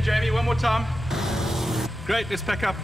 Jamie, one more time. Great, let's pack up.